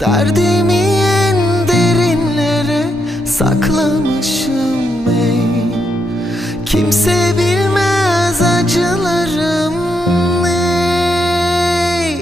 Derdimi en derinlere saklamışım ey. Kimse bilmez acılarım ey.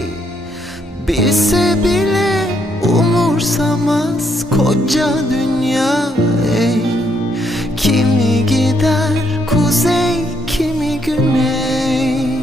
Bilse bile umursamaz koca dünya ey. Kimi gider kuzey kimi güney.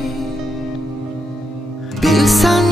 Bilsen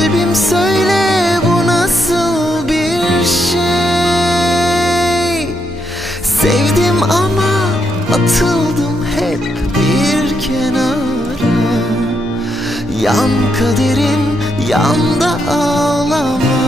Kalbim söyle bu nasıl bir şey? Sevdim ama atıldım hep bir kenara. Yan kaderim yanda ağlama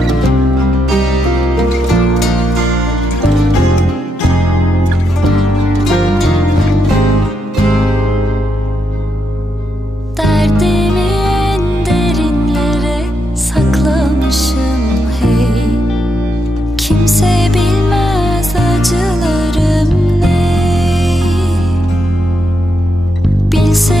say